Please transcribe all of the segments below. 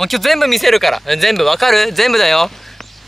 もう今日全部見せるから。全部わかる？全部だよ。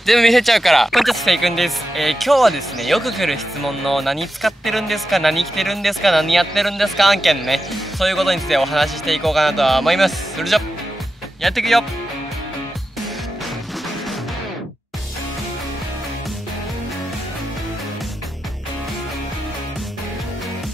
全部見せちゃうから。こんにちはフェイくんです、えー、今日はですねよく来る質問の何使ってるんですか？何着てるんですか？何やってるんですか？案件ね。そういうことについてお話ししていこうかなとは思います。それじゃやっていくよ。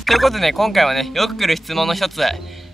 ということでね今回はねよく来る質問の一つ。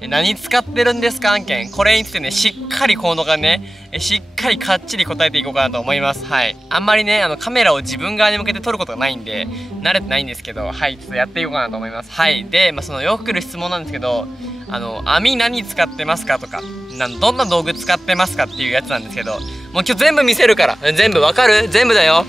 何使ってるんですか？案件。これについてねしっかりコードがねしっかりかっちり答えていこうかなと思います。はい。あんまりねあのカメラを自分側に向けて撮ることがないんで慣れてないんですけどはい。ちょっとやっていこうかなと思います。はい。で、まあ、そのよく来る質問なんですけどあの網何使ってますかとかなどんな道具使ってますかっていうやつなんですけどもう今日全部見せるから。全部わかる？全部だよ。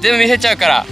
全部見せちゃうから。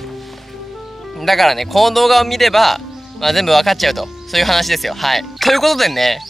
だからねこの動画を見れば、まあ、全部分かっちゃうと。そういう話ですよ。はい。ということでね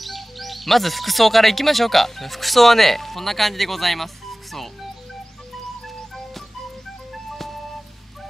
まず服装からいきましょうか。服装はねこんな感じでございます。服装。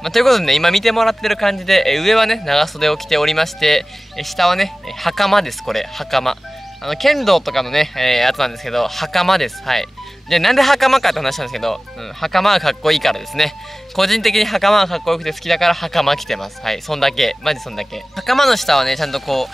まあ、ということでね今見てもらってる感じでえ上はね長袖を着ておりましてえ下はね袴ですこれ。袴あの剣道とかのね、えー、やつなんですけど袴ですはいでなんで袴かって話なんですけど、うん、袴はかっこいいからですね個人的に袴はかっこよくて好きだから袴着てますはいそんだけマジそんだけ袴の下はねちゃんとこ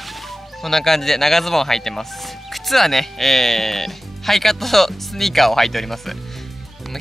うこんな感じで長ズボン履いてます靴はね、えー、ハイカットスニーカーを履いております。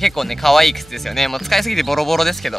結構ね、可愛い靴ですよね。もう使いすぎてボロボロですけど。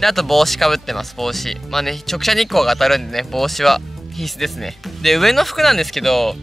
で、あと帽子かぶってます、帽子。まあね、直射日光が当たるんでね、帽子は必須ですね。で、上の服なんですけど、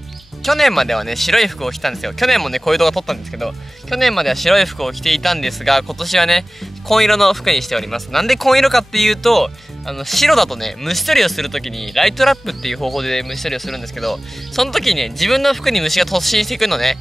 去年まではね白い服を着たんですよ。去年もねこういう動画撮ったんですけど去年までは白い服を着ていたんですが今年はね紺色の服にしております。なんで紺色かっていうとあの白だとね虫取りをする時にライトラップっていう方法で虫取りをするんですけどその時にね自分の服に虫が突進していくのね。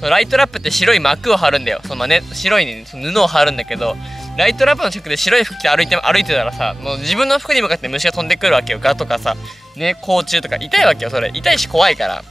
そのライトラップって白い膜を張るんだよ。そのまあね白い、ね、その布を張るんだけどライトラップの近くで白い服着て歩いて歩いてたらさもう自分の服に向かって虫が飛んでくるわけよ。ガとかさね甲虫とか。痛いわけよそれ。痛いし怖いから。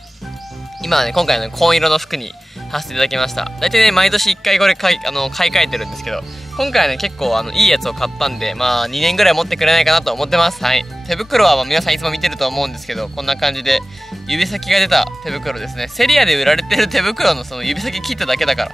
今はね、今回の紺色の服に貼せていただきました。大体ね、毎年1回これ買い、あの、買い替えてるんですけど、今回はね、結構、あの、いいやつを買ったんで、まあ、2年ぐらい持ってくれないかなと思ってます。はい。手袋は、まあ、皆さんいつも見てると思うんですけど、こんな感じで、指先が出た手袋ですね。セリアで売られてる手袋のその指先切っただけだから。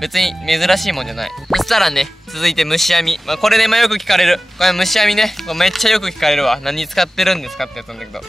別に珍しいもんじゃない。そしたらね、続いて虫網。まあ、これね、まあ、よく聞かれる。これ虫網ねこれ、めっちゃよく聞かれるわ。何使ってるんですかってやつなんだけど。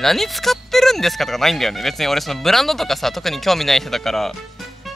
何使ってるんですかとかないんだよね別に俺そのブランドとかさ特に興味ない人だから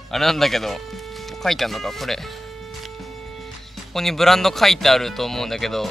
あれなんだけど書いてあるのかこれここにブランド書いてあると思うんだけど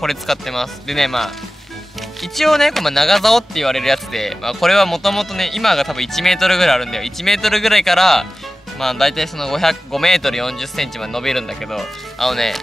これ使ってますでねまあ一応ねこの長竿って言われるやつで、まあ、これはもともとね今が多分 1m ぐらいあるんだよ 1m ぐらいからまあ大体その 5m40cm まで伸びるんだけどあのね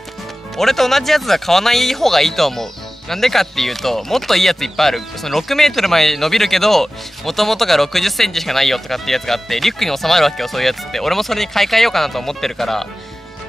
俺と同じやつは買わない方がいいと思う。なんでかっていうともっといいやついっぱいある。その 6m まで伸びるけどもともとが 60cm しかないよとかっていうやつがあってリュックに収まるわけよそういうやつって。俺もそれに買い替えようかなと思ってるから、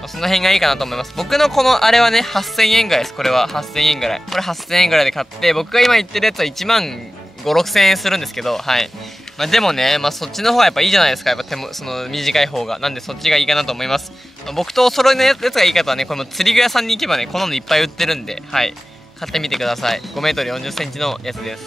まあ、その辺がいいかなと思います。僕のこのあれはね8000円ぐらいです。これは8000円ぐらい。これ8000円ぐらいで買って僕が今言ってるやつは1万56000円するんですけどはい。まあ、でもね、まあ、そっちの方がやっぱいいじゃないですか。やっぱ手もその短い方が。なんでそっちがいいかなと思います、まあ、僕とお揃いのやつがいい方はねこれも釣り具屋さんに行けばねこんなのいっぱい売ってるんで。はい。買ってみてください。5m40cm のやつです。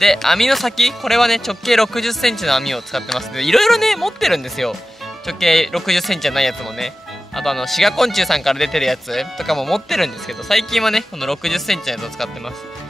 で網の先。これはね直径 60cm の網を使ってます。でいろいろね持ってるんですよ。直径 60cm じゃないやつもね。あとあの滋賀昆虫さんから出てるやつとかも持ってるんですけど最近はねこの 60cm のやつを使ってます。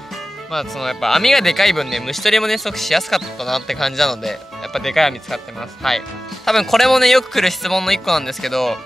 まあそのやっぱ網がでかい分ね虫取りもねすごくしやすかったなって感じなのでやっぱでかい網使ってます。はい。多分これもねよく来る質問の1個なんですけど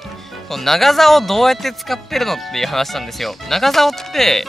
この長竿をどうやって使ってるのっていう話なんですよ。長竿って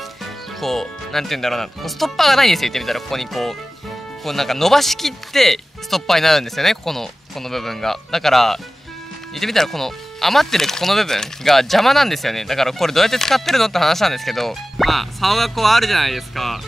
こう何て言うんだろうな。こうストッパーがないんですよ言ってみたら。ここにこうこうなんか伸ばしきってストッパーになるんですよね。ここのこの部分が。だから言ってみたらこの余ってるここの部分が邪魔なんですよね。だからこれどうやって使ってるのって話なんですけど。まあ竿がこうあるじゃないですか。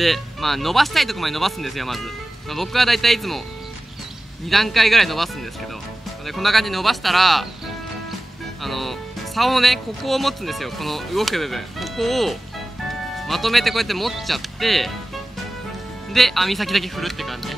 でまあ伸ばしたいとこまで伸ばすんですよまず、まあ、僕はだいたいいつも2段階ぐらい伸ばすんですけどでこんな感じで伸ばしたらあの竿をねここを持つんですよこの動く部分。ここをまとめてこうやって持っちゃってで網先だけ振るって感じ。か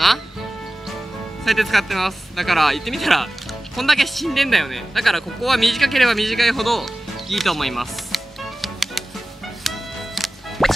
な？そうやって使ってます。だから言ってみたらこんだけ死んでんだよね。だからここは短ければ短いほどいいと思います。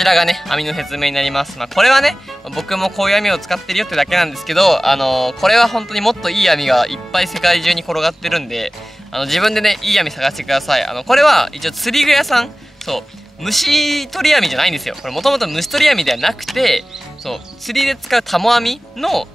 ちらがね網の説明になります。まあこれはね僕もこういう網を使ってるよってだけなんですけどあのー、これは本当にもっといい網がいっぱい世界中に転がってるんであの自分でねいい網探してください。あのこれは一応釣り具屋さんそう虫取り網じゃないんですよ。これもともと虫取り網ではなくてそう釣りで使うタモ網の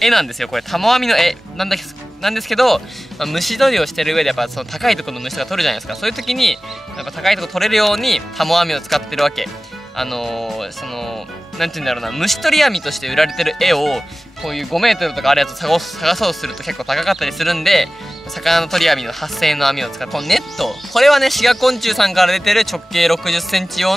絵なんですよ。これタモ網の絵。なんだなんですけど、まあ、虫取りをしてる上でやっぱその高いところの虫が取るじゃないですか。そういう時にやっぱ高いとこ取れるようにタモ網を使ってるわけ。あのー、その何て言うんだろうな虫取り網として売られてる絵をこういう 5m とかあるやつ探探そうとすると結構高かったりするんで魚の取り網の8000円の網を使ってこのネットこれはね滋賀昆虫さんから出てる直径6 0センチ用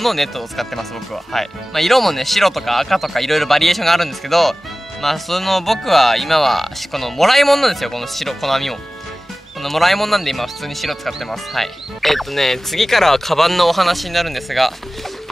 のネットを使ってます僕は。はい、まあ、色もね白とか赤とかいろいろバリエーションがあるんですけどまあその僕は今はこのもらいもんなんですよこの白この網も。このもらいもんなんで今普通に白使ってます。はい。えっとね次からはカバンのお話になるんですが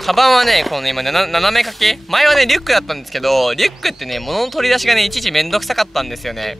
カバンはねこのね今斜め掛け？前はねリュックだったんですけどリュックってね物の取り出しがねいちいちめんどくさかったんですよね。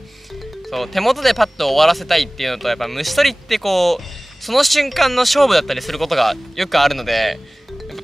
そう手元でパッと終わらせたいっていうのとやっぱ虫取りってこうその瞬間の勝負だったりすることがよくあるので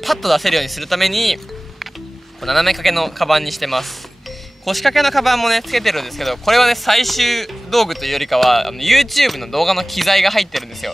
パッと出せるようにするために斜め掛けのカバンにしてます。腰掛けのカバンもねつけてるんですけどこれはね最終道具というよりかはあの YouTube の動画の機材が入ってるんですよ。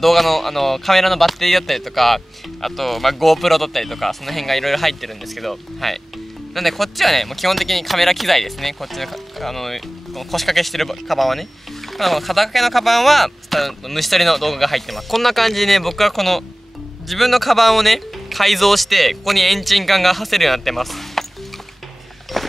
動画のあのカメラのバッテリーだったりとかあと、まあ、GoPro だったりとかその辺がいろいろ入ってるんですけどはい。なんでこっちはねもう基本的にカメラ機材ですね。こっちのあの腰掛けしてるカバンはね。肩掛けのカバンは虫取りの動画が入ってます。こんな感じでね僕はこの自分のカバンをね改造してここにエンジン管が走るようになってます。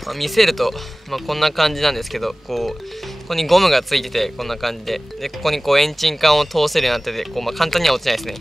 まあ、見せると、まあ、こんな感じなんですけどこうここにゴムがついててこんな感じで。でここにこうエンチン管を通せるようになっててこう、まあ、簡単には落ちないですね。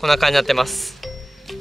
こんな感じになってます。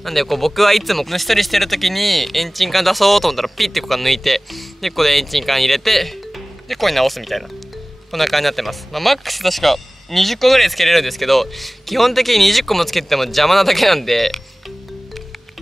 なんでこう僕はいつも虫取りしてる時にエンチン管出そうと思ったらピッてここから抜いてでここでエンチン管入れてでここに直すみたいな。こんな感じになってます、まあ、マックス確か20個ぐらいつけれるんですけど基本的に20個もつけてても邪魔なだけなんで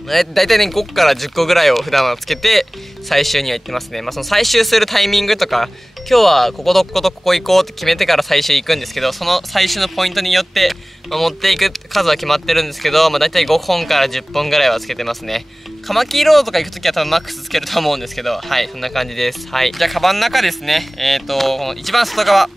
だいたいね5から10個ぐらいを普段はつけて最終には行ってますね。まあその最終するタイミングとか今日はこことこことここ行こうって決めてから最終行くんですけどその最終のポイントによって、まあ、持っていく数は決まってるんですけど、まあ、大体5本から10本ぐらいはつけてますね。カマキリロードとか行く時は多分マックスつけると思うんですけどはいそんな感じです。はい。じゃあカバンの中ですね。えっ、ー、とこの一番外側。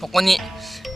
ここに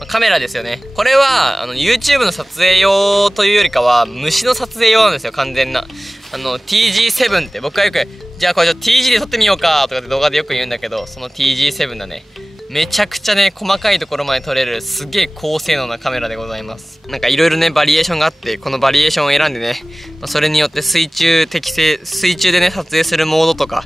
カメラですよね。これはあの YouTube の撮影用というよりかは虫の撮影用なんですよ完全な。あの TG7 って。僕はよくじゃあこれちょっと TG で撮ってみようかとかって動画でよく言うんだけどその TG7 だね。めちゃくちゃね細かいところまで撮れるすげえ高性能なカメラでございます。なんかいろいろねバリエーションがあってこのバリエーションを選んでね、まあ、それによって水中適正水中でね撮影するモードとか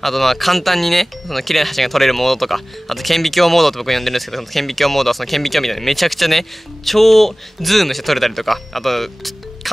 あとまあ簡単にねその綺麗な写真が撮れるモードとかあと顕微鏡モードって僕呼んでるんですけどその顕微鏡モードはその顕微鏡みたいなめちゃくちゃね超ズームして撮れたりとかあと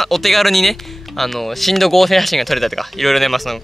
お手軽にねあの深度合成写真が撮れたりとかいろいろねまあその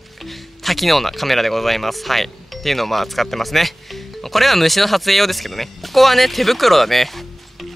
多機能なカメラでございます。はい。っていうのをまあ使ってますね。これは虫の撮影用ですけどね。ここはね手袋だね。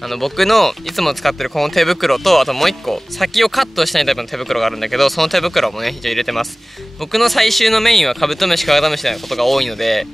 あの僕のいつも使ってるこの手袋とあともう一個先をカットしたいタイプの手袋があるんだけどその手袋もね一応入れてます。僕の最終のメインはカブトムシカガタムシなことが多いので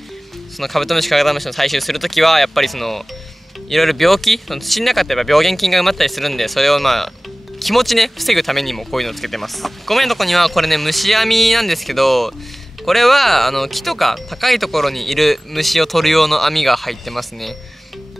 そのカブトムシカガタムシの採集するときはやっぱりそのいろいろ病気その土の中ってやっ病原菌が埋まったりするんでそれをまあ気持ちね防ぐためにもこういうのをつけてます。ごめんとこにはこれね虫網なんですけどこれはあの木とか高いところにいる虫を取る用の網が入ってますね。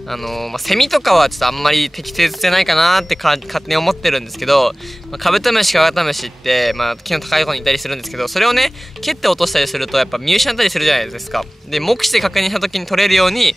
あのまあ、セミとかはちょっとあんまり適切じゃないかなってか勝手に思ってるんですけど、まあ、カブトムシカワタムシって、まあ、木の高いところにいたりするんですけどそれをね蹴って落としたりするとやっぱ見失ったりするじゃないですか。で目視で確認した時に取れるように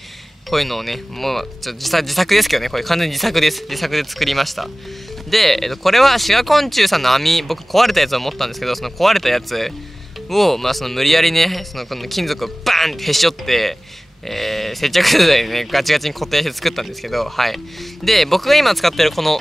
こういうのをねもうちょっと自作自作ですけどねこれ完全に自作です。自作で作りました。で、えっと、これはシガ昆虫さんの網僕壊れたやつを持ったんですけどその壊れたやつを、まあ、その無理やりねそのこの金属をバーンってへし折って、えー、接着剤でねガチガチに固定して作ったんですけどはい。で僕が今使ってるこの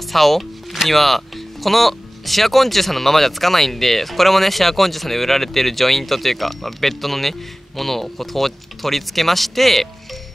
竿にはこのシア昆虫さんのままじゃつかないんでこれもねシア昆虫さんで売られてるジョイントというか、まあ、ベッドのねものをこう取り付けまして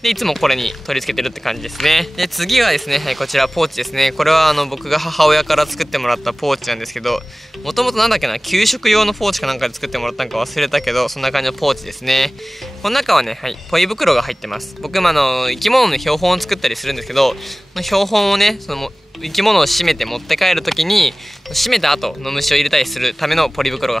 でいつもこれに取り付けてるって感じですね。で次はですね、はい、こちらポーチですね。これはあの僕が母親から作ってもらったポーチなんですけどもともとなんだっけな給食用のポーチかなんかで作ってもらったんか忘れたけどそんな感じのポーチですね。この中はね、はい、ポイ袋が入ってます。僕もあの生き物の標本を作ったりするんですけどの標本をねその生き物を締めて持って帰る時に締めた後の虫を入れたりするためのポリ袋が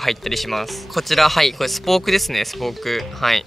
入ったりします。こちらはいこれスポークですねスポーク。はい。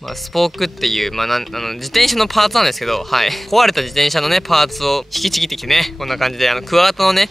まあ、スポークっていう、まあ、なんあの自転車のパーツなんですけど、はい、壊れた自転車のねパーツを引きちぎってきてねこんな感じであのクワガタのね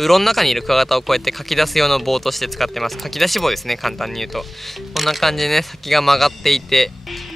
うろの中にいるクワガタをこうやってかき出す用の棒として使ってます。かき出し棒ですね簡単に言うと。こんな感じでね先が曲がっていて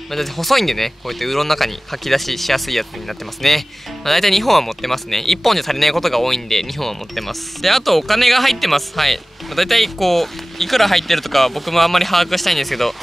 まあ、細いんでねこうやってうろの中に書き出ししやすいやつになってますね、まあ、大体2本は持ってますね。1本じゃ足りないことが多いんで2本は持ってます。であとお金が入ってます。はい、まあ、大体こういくら入ってるとか僕もあんまり把握したいんですけど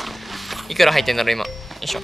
いくら入ってんだろう今。いしょ、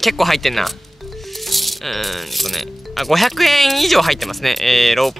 結構入ってんな。うーんとねあ500円以上入ってますね。えー、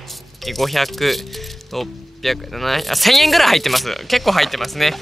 500600あ1000円ぐらい入ってます。結構入ってますね。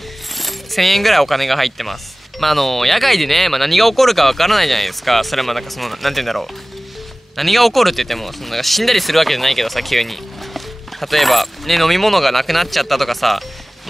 1000円ぐらいお金が入ってます。まあ、あの野外でね、まあ、何が起こるかわからないじゃないですか。それはまあなんかそのなんて言うんだろう。何が起こるって言ってもそのなんか死んだりするわけじゃないけどさ急に。例えばね飲み物がなくなっちゃったとかさ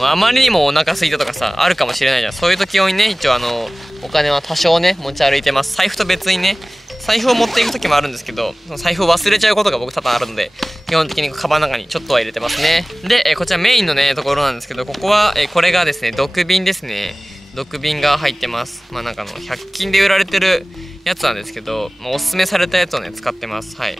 あまりにもお腹空いたとかさあるかもしれないじゃん。そういう時用にね一応あのお金は多少ね持ち歩いてます。財布と別にね財布を持っていく時もあるんですけど財布を忘れちゃうことが僕多々あるので基本的にカバンの中にちょっとは入れてますね。で、えこちらメインのねところなんですけどここは、えこれがですね毒瓶ですね。毒瓶が入ってます。まあなんかの100均で売られてるやつなんですけど、まあ、おすすめされたやつをね使ってます。はい。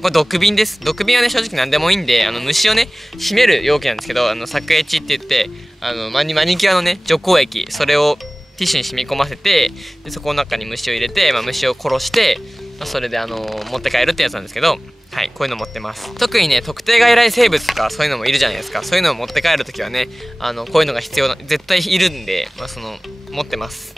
これ毒瓶です。毒瓶はね正直何でもいいんであの虫をね締める容器なんですけどあの作エチって言ってあのマニマニキュアのね除光液それをティッシュに染み込ませてでそこの中に虫を入れて、まあ、虫を殺して、まあ、それであの持って帰るってやつなんですけどはいこういうの持ってます。特にね特定外来生物とかそういうのもいるじゃないですか。そういうのを持って帰るときはねあのこういうのが必要な絶対いるんで、まあ、その持ってます。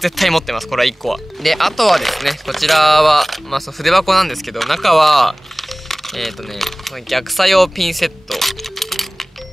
絶対持ってますこれは1個は。であとはですねこちらはまあその筆箱なんですけど中はえっ、ー、とね逆作用ピンセット。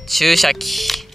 注射器。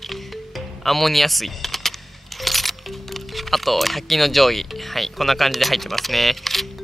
アンモニア水。あと100均の定規。はいこんな感じで入ってますね。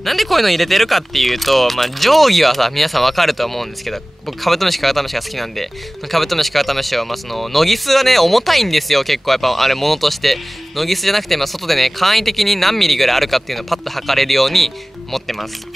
なんでこういうの入れてるかっていうと、まあ、定規はさ、皆さんわかると思うんですけど、僕、カブトムシ、カガタムシが好きなんで、カブトムシ、カガタムシは、まあ、その、ノギスはね、重たいんですよ、結構、やっぱ、あれ、ものとして。ノギスじゃなくて、まあ、外でね、簡易的に何ミリぐらいあるかっていうのをパッと測れるように持ってます。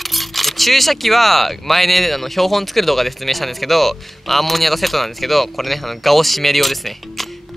注射器は、前ね、あの、標本作る動画で説明したんですけど、まあ、アンモニアとセットなんですけど、これね、あの、ガを締めるようですね。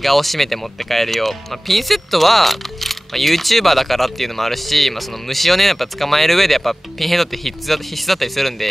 ガを締めて持って帰るよう。まあ、ピンセットは、まあ、YouTuber だからっていうのもあるし、まあ、その虫をねやっぱ捕まえる上でやっぱピンヘッドって必須だ必須だったりするんで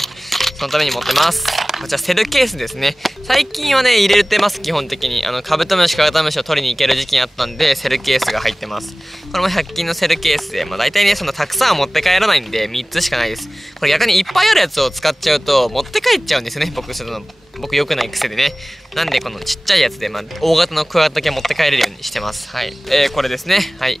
そのために持ってます。こちらセルケースですね。最近はね入れてます基本的に。あのカブトムシカブトムシを取りに行ける時期にあったんでセルケースが入ってます。これも100均のセルケースでまあ大体ねそのたくさんは持って帰らないんで3つしかないです。これ逆にいっぱいあるやつを使っちゃうと持って帰っちゃうんですね僕その僕良くない癖でね。なんでこのちっちゃいやつで、まあ、大型のクワガタだけ持って帰れるようにしてます。はい。えー、これですね。はい。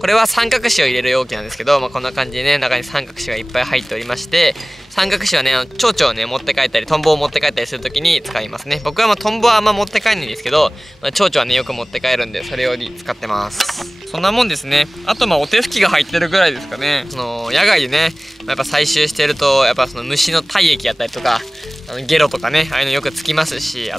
これは三角紙を入れる容器なんですけど、まあ、こんな感じでね中に三角紙がいっぱい入っておりまして三角紙はね蝶々をね持って帰ったりトンボを持って帰ったりする時に使いますね。僕はまあトンボはあんま持って帰んないんですけど、まあ、蝶々はねよく持って帰るんでそれ用に使ってます。そんなもんですね。あとまあお手拭きが入ってるぐらいですかね。その野外でね、まあ、やっぱ採集してるとやっぱその虫の体液やったりとかあのゲロとかねああいうのよくつきますしあ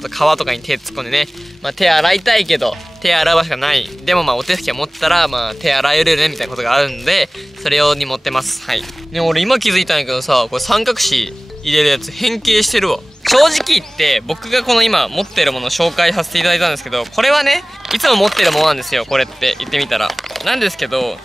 と皮とかに手突っ込んでね、まあ、手洗いたいけど手洗う場所がない。でもまあお手拭きを持ったらまあ手洗えるねみたいなことがあるんでそれ用に持ってます。はい。でも俺今気づいたんやけどさこれ三角紙入れるやつ変形してるわ。正直言って僕がこの今持ってるものを紹介させていただいたんですけどこれはねいつも持ってるものなんですよこれって。言ってみたら。なんですけど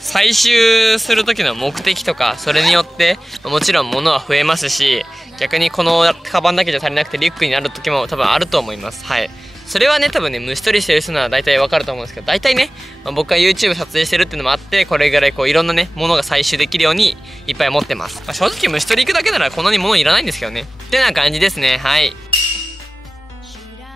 採集する時の目的とかそれによってもちろん物は増えますし逆にこのカバンだけじゃ足りなくてリュックになる時も多分あると思います。はい。それはね多分ね虫取りしてる人なら大体わかると思うんですけど大体ね、まあ、僕が YouTube 撮影してるっていうのもあってこれぐらいこういろんなねものが採集できるようにいっぱい持ってます、まあ、正直虫取り行くだけならこんなに物いらないんですけどね。ってな感じですね。はい。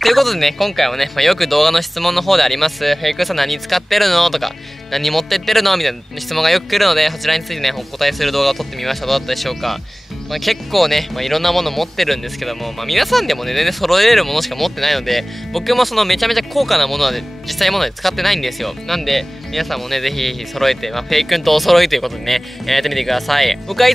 ということでね、今回はね、まあ、よく動画の質問の方であります、フェイクさん何使ってるの？とか、何持ってってるの？みたいな質問がよく来るので、そちらについてね、お答えする動画を撮ってみました。どうだったでしょうか。まあ、結構ね、まあ、いろんなもの持ってるんですけども、まあ、皆さんでもね全然揃えれるものしか持ってないので僕もそのめちゃめちゃ高価なものは、ね、実際もので使ってないんですよ。なんで皆さんもねぜひぜひ揃えて、まあ、フェイクンとお揃いということでねやってみてください。僕はい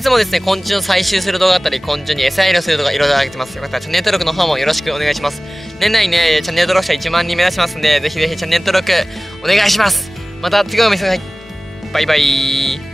つもですね昆虫を採集する動画だったり昆虫に餌やりをする動画いろいろ上げてます。よかったらチャンネル登録の方もよろしくお願いします。年内ねチャンネル登録者1万人目指しますんでぜひぜひチャンネル登録お願いします。また次のお店でバイバイ。